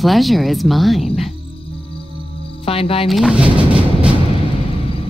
Pleasure is mine. Fine by me.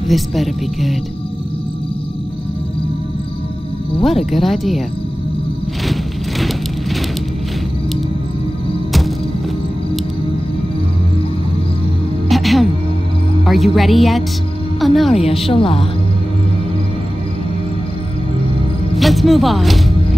This better be good. What a good idea. Are you ready yet? Anaria Shala. Let's move on.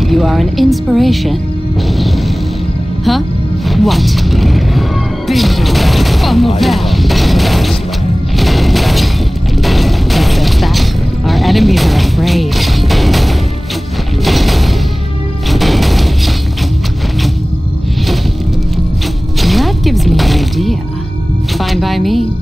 You are an inspiration. Huh? What? Enemies are afraid. That gives me an idea. Fine by me.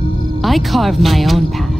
I carve my own path.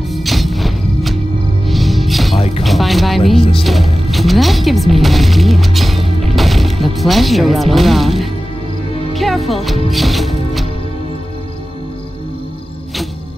I come Fine by me. That gives me an idea. The pleasure is Sharala. mine. Careful.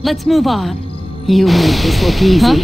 Let's move on. You make this look easy. Huh?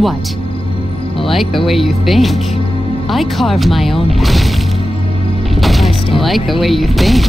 What? Like the way you think. I carve my own path. I still like the way you think.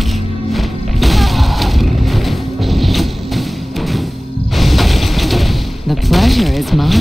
The pleasure is mine.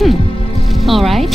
Hmm. All right.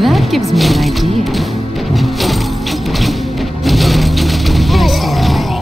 That gives me an idea.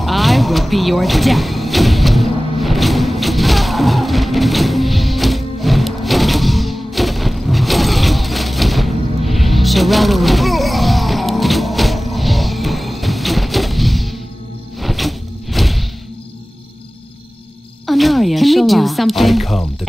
I will be your death.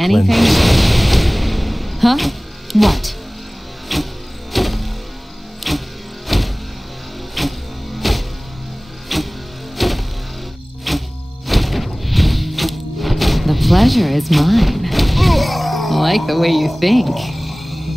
Anything? Huh? What? The pleasure is mine. I like the way you think.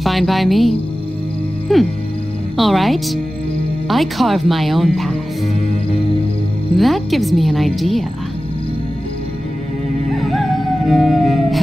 Fine by me. Hmm. All right. I carve my own path. That gives me an idea.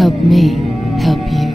Help me help you.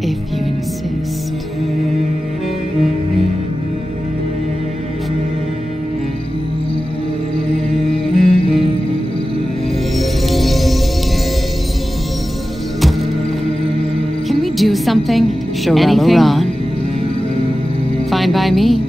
If you insist. Can we do something? Sharala Anything? Ron. Fine by me.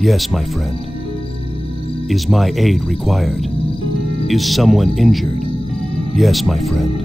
Yes, my friend. Is my aid required? Is someone injured? Yes, my friend.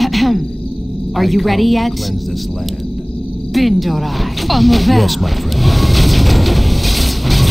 Are I you ready yet? Cleanse this land. Bindorai. Famovel. Yes, my friend.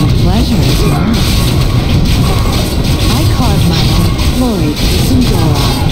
The pleasure is mine. I carve my own glory to the Sin'dorei.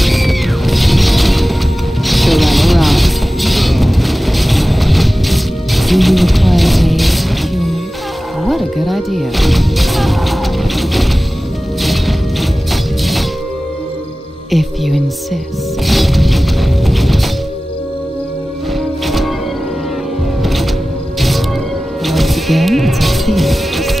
Again, it's the ears.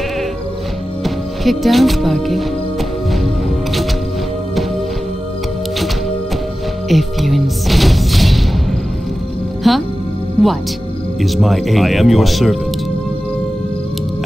Kick down, Sparky. If you insist. Huh? What? Is my aid I am your servant.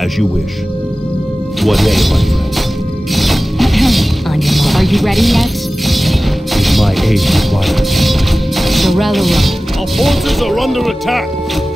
As you wish. What aid, my friend? On your mark. Are you ready yet? Is my aid required? Shorella Ross. Our forces are under attack.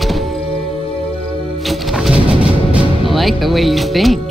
Like the way you think.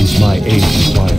Is my aid required?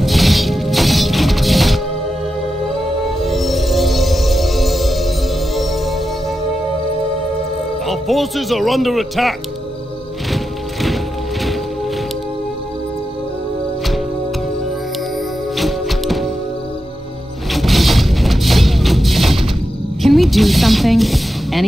Our forces are under attack.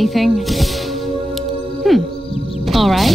Anything? Hmm. All right.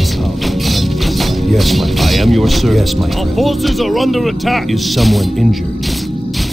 Yes, my friend. I am your servant. Yes, my Our friend. forces are under attack. Is someone injured?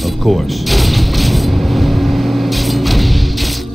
Of course.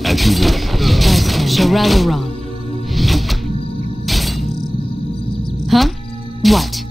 As you wish. Shorella Ron. Huh? What?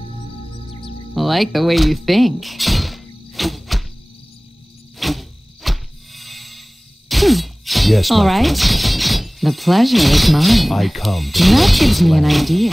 I like the way you think. Hmm. Yes, my All right. The pleasure is mine. I come. to That gives this me an idea.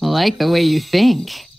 I like the way you think.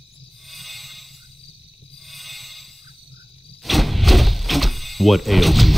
What ails you?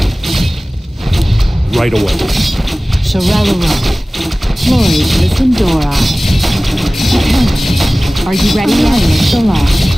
Right away. Shorella Ron. Glory to the Sindora. Are you ready yet? Shalom.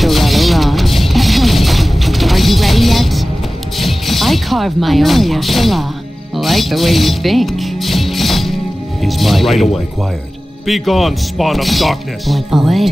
Shorella Ron. Are you ready yet? I carve my own path. I like the way you think. Is my Right aid away. required? Be gone, spawn of darkness. Point the way.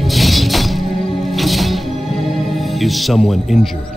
Is someone injured?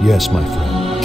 Yes, my friend.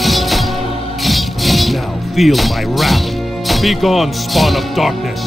Now feel my wrath. Be gone, spawn of darkness.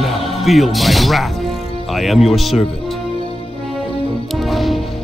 Now feel my wrath. I am your servant.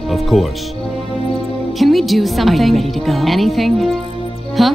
Of course. Can we do something? ready to go? Anything? Huh?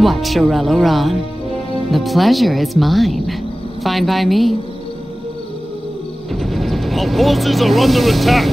What? Shorella Ron. The pleasure is mine. Fine by me. Our forces are under attack.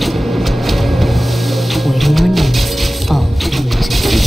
Waiting on you.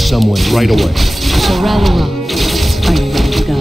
Someone Right away. Shorella Ron. Are you ready to go?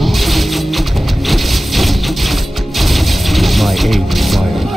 Is my aid required?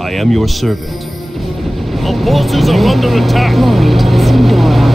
I am your servant. Our forces are under attack. Glory to the Sindora.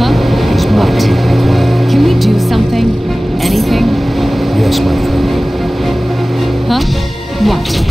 Huh? Is my What? aid? Can we do something? Anything? Yes, my friend. Huh? What?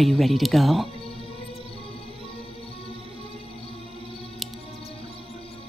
Are you ready to go?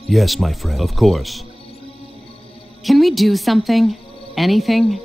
Yes, my friend. Of course. Can we do something? Anything?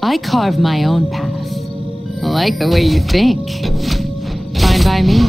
I carve my own path. I like the way you think. Fine by me.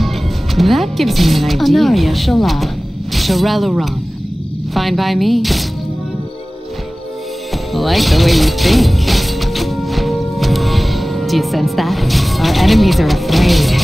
That gives me an idea. Anaria Shala. Shorella Ron. Fine by me. I like the way you think. Do you sense that? Our enemies are afraid.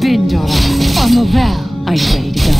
Bindora, Armovel. Are you ready to go?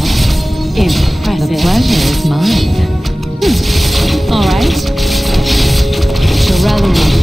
Impressive. The pleasure is mine. Hmm. All right. Shorella Ron.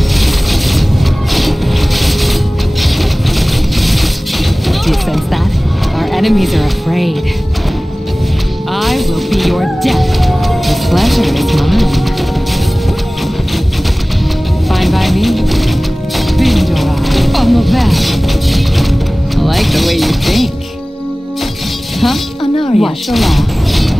Do you sense that? Our enemies are afraid.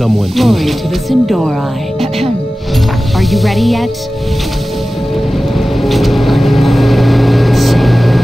Someone Glory to the Sin'dorei. Are you ready yet?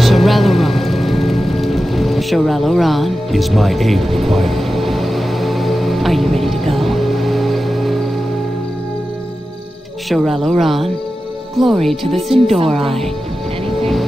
Shorel'aran. Shorel'aran. Is my aid required? Are you ready to go? Shorel'aran. Glory to the Sin'dorei. Anything?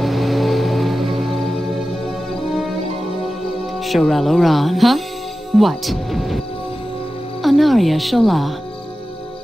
Shorel'aran. Huh? What? Anaria Shala.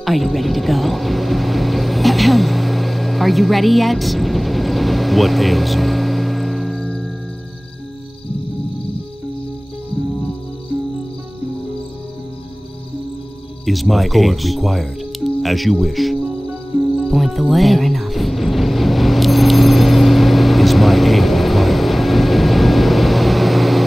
Are you ready to go? Are you ready yet? What ails you? Is my Of aid required? As you wish. Point the way. Fair enough. Is my aid required?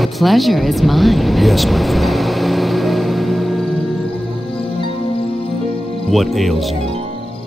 The pleasure is mine. Yes, my friend. What ails you?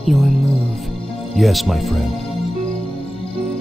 Your move. Yes, my friend.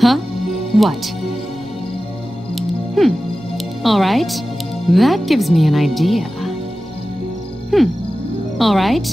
Huh? What? Hmm. All right. That gives me an idea. Hmm. All right.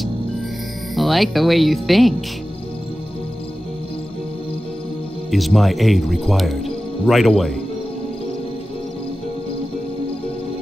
I like the way you think. Is my aid required? Right away.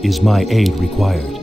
Is my aid required?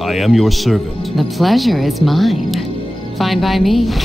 I am your servant. The pleasure is mine. Fine by me.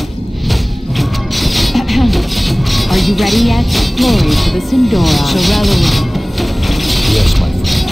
Are you ready yet? Glory to the Sindora. Shorel'aran. Yes, my friend.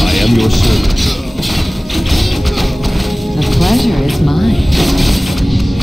I am your servant. The pleasure is mine.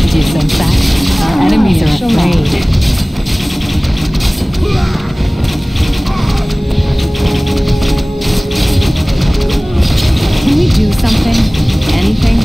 Do you sense that? Our enemies are afraid. Can we do something? Anything?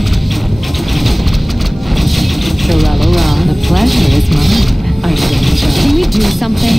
Shorel'aran. The pleasure is mine. Are you ready? Can we do something?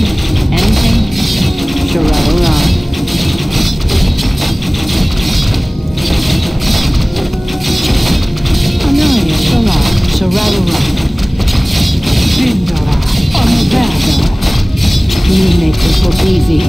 Anything? Shorel'aran. Anaria Shala. Shorel'aran. Bindora. Omoverdo. You make this look easy.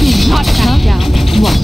Do not back down. What?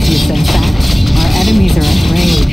Do you sense that? Our enemies are afraid.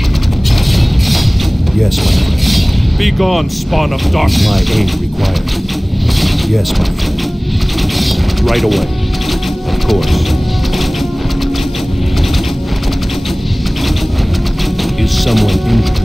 Yes, my friend. Be gone, spawn of darkness. My aid required. Yes, my friend. Right away. Of course. Is someone injured?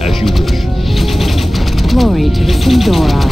As you wish. Glory to the Sin'dorei.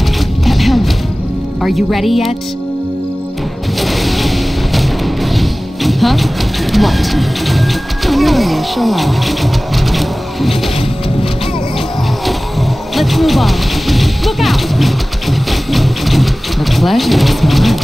Are you ready yet? Huh? What? Anaria Shala. Move on. Look out! The pleasure is mine.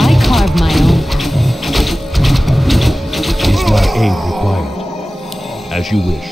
I carve my own path. Is my aid required? As you wish.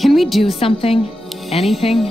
Can we do something? Anything?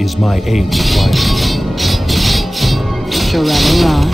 Is my aid required? Shorel'aran.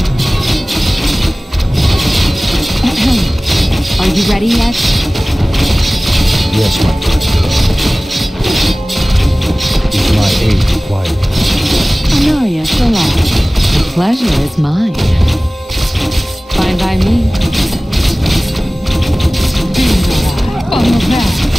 Are you ready yet? Yes, my friend. My aid required? Anaria Shala. The pleasure is mine. Fine by me.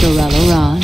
Shorel'aran.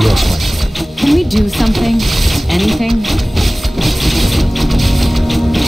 Yes, my friend. Can we do something? Anything?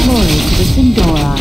Glory to the Sin'dorei.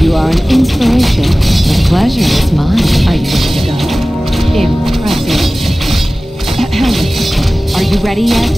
You are an inspiration. The pleasure is mine. Are you ready to go? Impressive. Are you ready yet?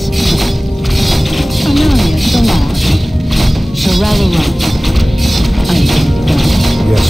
Sharella Run. Are you ready to? Yes.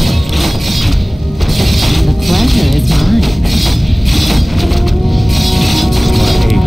The pleasure is mine. Is my aid?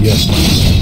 Yes, my friend.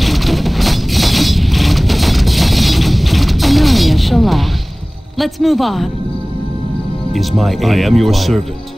Amalia Shalak. Let's move on. Is my aid I am your required? servant.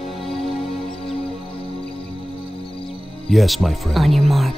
Yes, my friend. On your mark,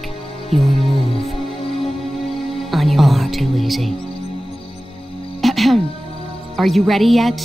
your move. On your Oh. mark, too easy. Are you ready yet?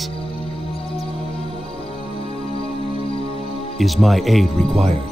Is my aid required?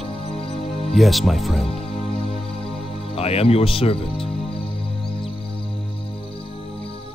Yes, my friend. I am your servant.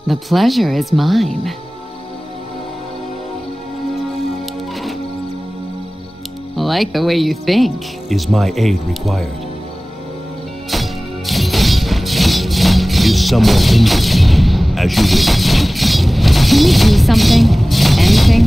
The pleasure is mine. Like the way you think. Is my aid required? Is someone injured? As you wish. Can we do something? Anything?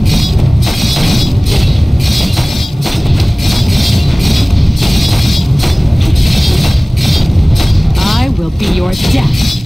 I will be your death.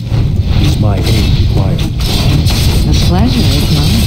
Is my aid required? The pleasure is mine.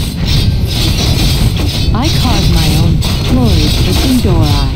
I carve my own glory to the Sin'dorei.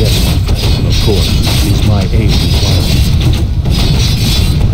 Yes, my friend. Of course. Is my aid required?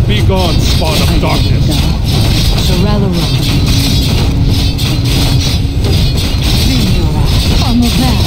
Be gone, spawn of darkness! Sorella Run. Sin'dorei. On the bell.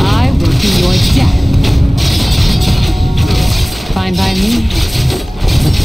I will be your death. Fine by me.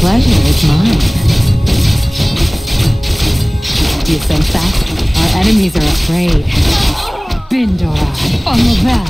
Pleasure is mine. You sense that? Our enemies are afraid. Bindora, on the bell.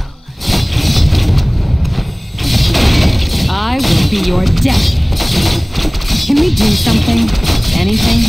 I will be your death. Can we do something? Anything?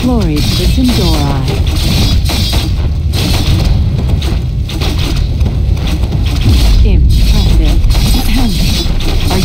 Glory to the Sin'dorei.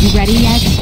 You ready yet?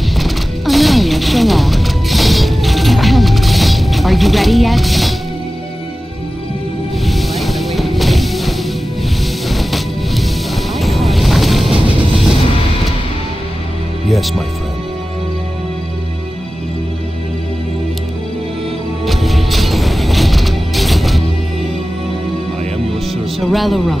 Your servant. Sorella Ron.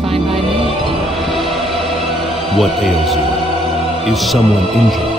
Fine by me. What ails you? Is someone injured?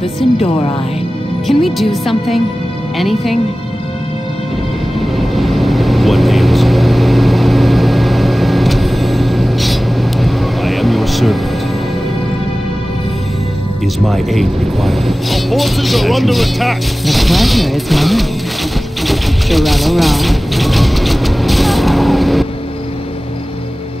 The Sin'dorei. Can we do something? Anything? What ails you? I am your servant. Is my aid required? Our forces are under attack! The pleasure is mine. Shirella Careful!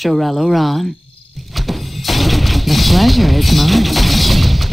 Shirella Ron. The pleasure is mine.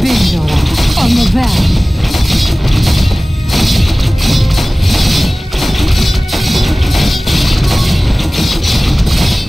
Bindora on the back.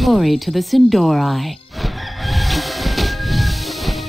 Glory to the Sin'dorei.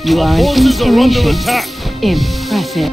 You Our are an forces are under inspiration. attack! Impressive.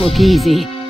Look easy.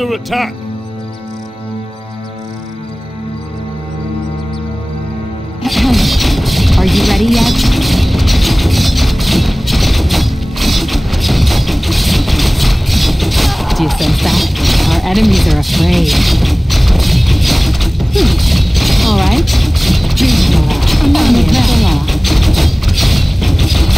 Under attack! Are you ready yet? Do you sense that? Our enemies are afraid.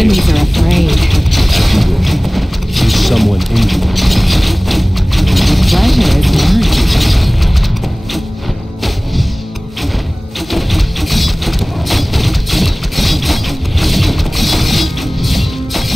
Enemies are afraid. As. Is someone injured? The pleasure is mine.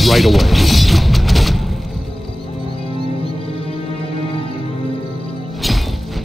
Right away.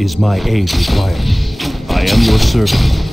Is my aid required? I am your servant.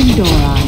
Glory to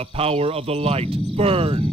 the power of the light, burn!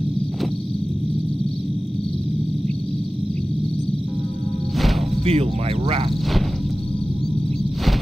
Now feel my wrath!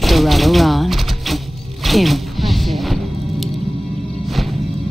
Shirella Impressive.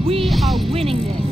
We are winning this.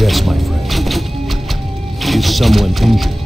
Yes, my friend. Is someone injured?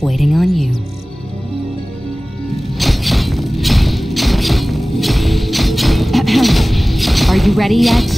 Waiting on you. Are you ready yet?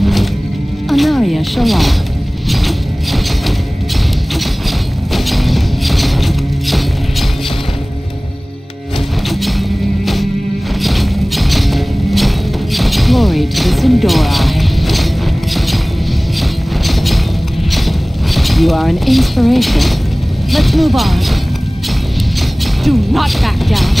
Back down.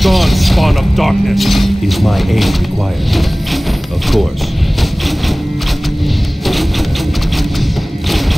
Be gone, spawn of darkness! Is my aid required? Of course.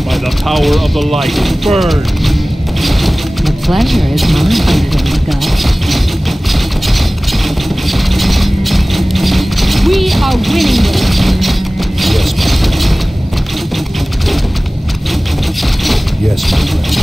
By the power of the light, burn! The pleasure is mine. Are you ready to go? We are winning this. Yes, my friend. Yes, my friend.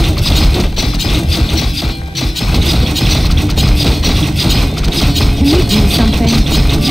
Can we do something?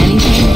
Anything?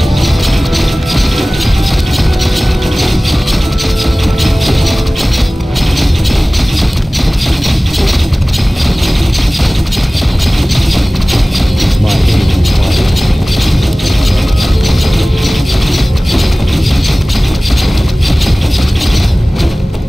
Is my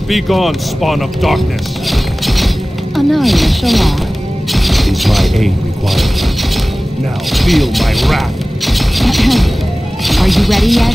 aid? Be gone, spawn of darkness! Anaria Shala. Is my aid required? Now feel my wrath! Are you ready yet?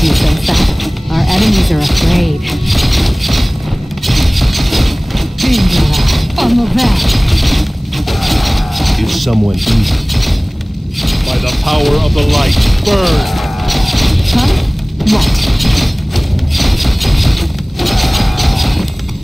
Do you sense that? Our enemies are afraid. Bindora. Amavel. Is someone injured? By the power of the light, burn! Huh? What?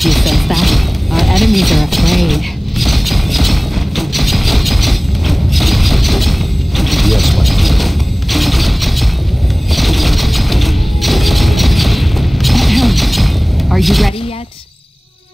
Do you sense that? Our enemies are Yes, my friend. Are you ready yet?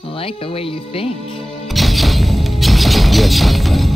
I like the way you think. Yes, my friend.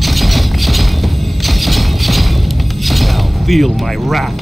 Now feel my wrath!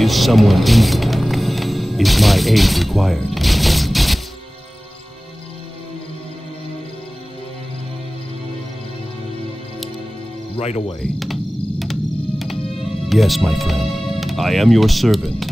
Is someone injured? Is my aid required? Right away. Yes, my friend. I am your servant.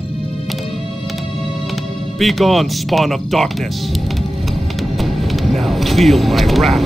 Be gone, spawn of darkness! Now feel my wrath!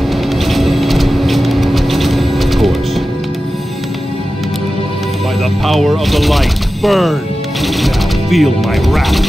Of course. By the power of the light, burn! Now feel my wrath!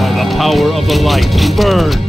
By the power of the light, burn!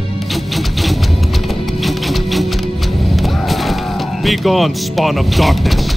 Be gone, spawn of darkness!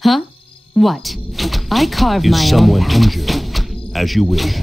Huh? What? I carve Is my someone own path. injured? As you wish.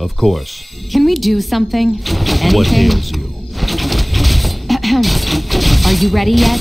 Of course. Can we do something? Anything? What Anything? ails you? Are you ready yet?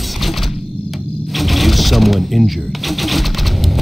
Is someone injured?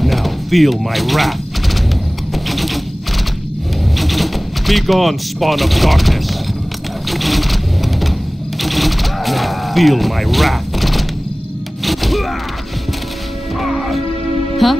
Now feel my wrath! Be gone, spawn of darkness! Now feel my wrath! Huh?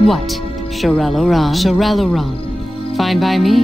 What? Shorel'aran. Shorel'aran. Fine by me.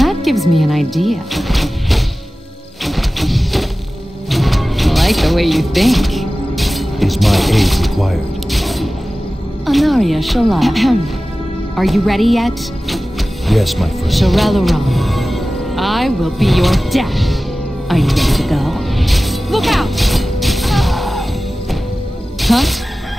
That gives me an idea. I like the way you think. Is my aid required? Anaria Shala. Are you ready yet? Yes, my friend. Shorel'aran. I will be your death. Are you ready to go? Look out! Huh?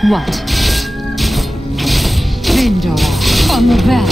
What? Vindora. Amavel.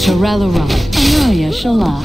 Shirelaron. Anaria Shala.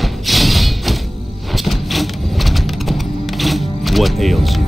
What ails you?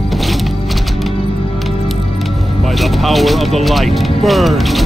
By the power of the light, burn!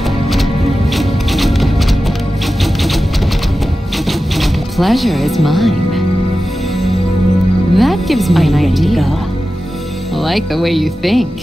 Pleasure is mine. That gives me Are an you ready to idea. go? I like the way you think.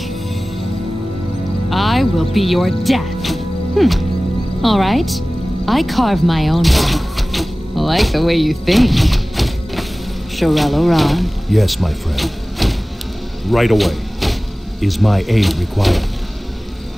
I will be your death. Hmm. All right. I carve my own path. I like the way you think. Shorel'aran. Yes, my friend. Right away. Is my aid required?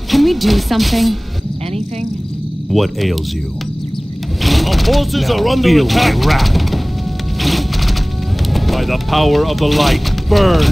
Can we do something? Anything? What ails you? Our forces Now are under feel attack. my wrath. By the power of the light, burn!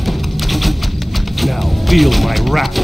Now feel my wrath.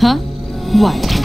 Huh? What?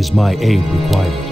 Is my aid required?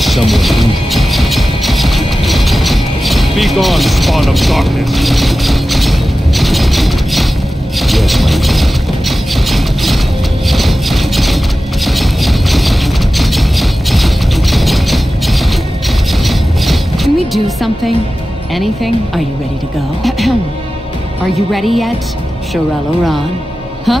Shorel'aran. Huh?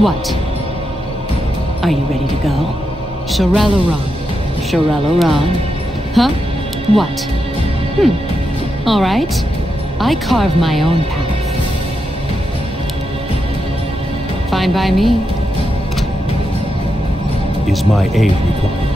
What? Are you ready to go? Shorel'aran. Shorello Ron. Huh? What? Hmm. All right. I carve my own path. Fine by me. Is my aid required?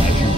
As you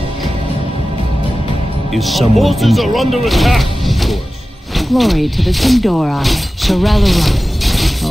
wish. Is Our someone forces injured? are under attack! Of course. Glory to the Sin'dorei. Shorello Ron. I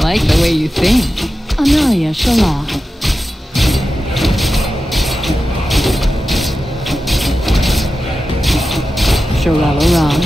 like the way you think. Amelia Shala. Shorel'aran.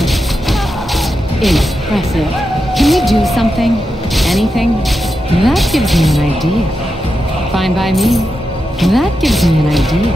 Impressive. Can we do something? Anything? That gives me an idea. Fine by me. That gives me an idea.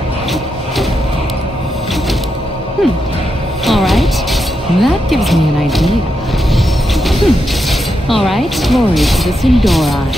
Hmm. All right. That gives me an idea. Hmm. All right. Glory to the Sin'dorei.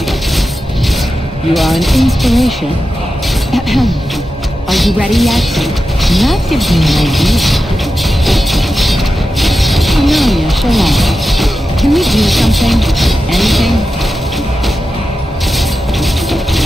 You are an inspiration. Are you ready yet? That gives me an idea. Shala. Can we do something? Anything?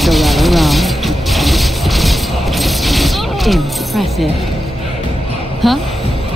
Shorello Ron. Impressive. Huh?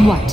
What?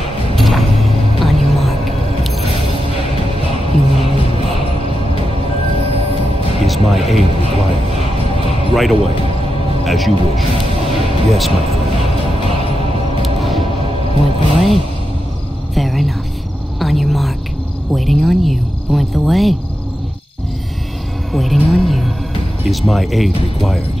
Aid required?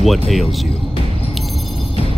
What ails you?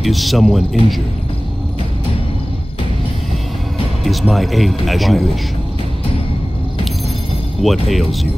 Is someone injured? Is my aid required? As you wish. What ails you?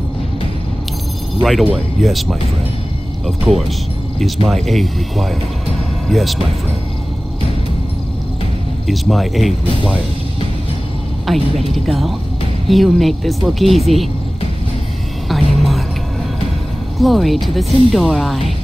Right away. Yes, my friend. Of course. Is my aid required? Yes, my friend. Is my aid required? Are you ready to go? You make this look easy. Glory to the Sin'dorei.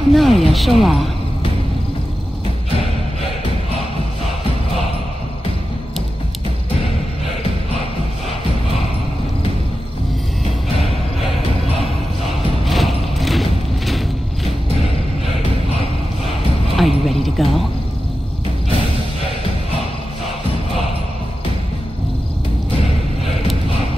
Anaria Shala.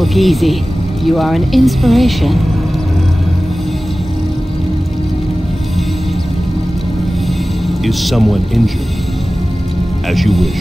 Look easy. You are an inspiration. Is someone injured? As you wish.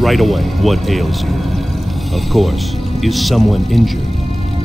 Right away. What ails you? Of course. Is someone injured?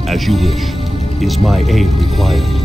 As you wish. Is my aid required?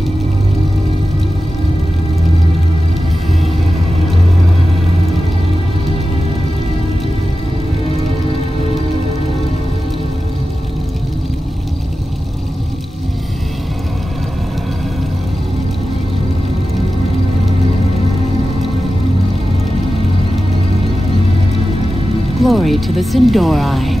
Glory to the Sin'dorei.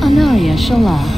Anaria Shala.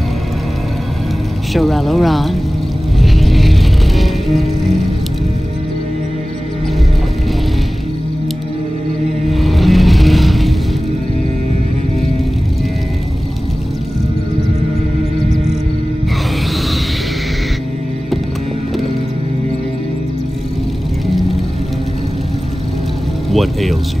What ails you?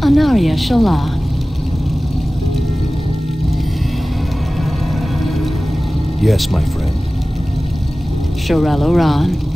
Anaria Shala. Yes, my friend. Shorel'aran.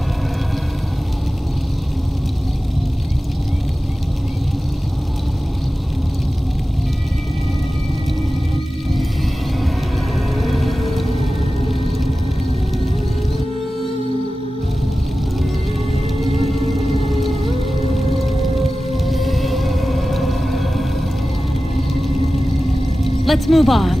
Let's move on.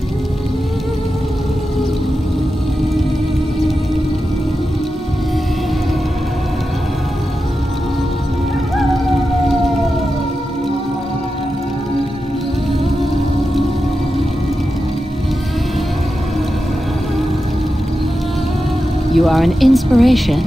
You are an inspiration.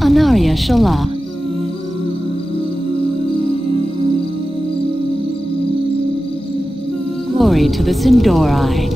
Anaria Shala. To the Sin'dorei.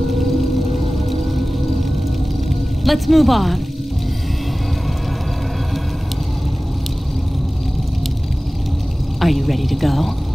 Let's move on. Are you ready to go?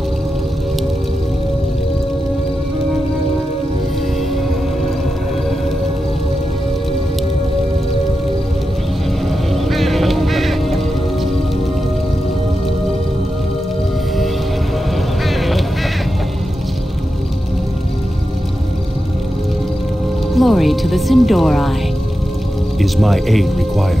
To the Sin'dorei. Is my aid required?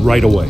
Right away.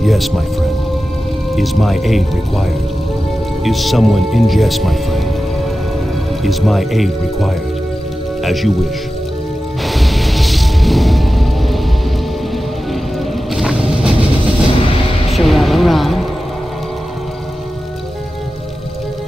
Yes, my friend. Is my aid required? Is someone in yes, my friend? Is my aid required? As you wish.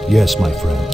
Yes, my friend.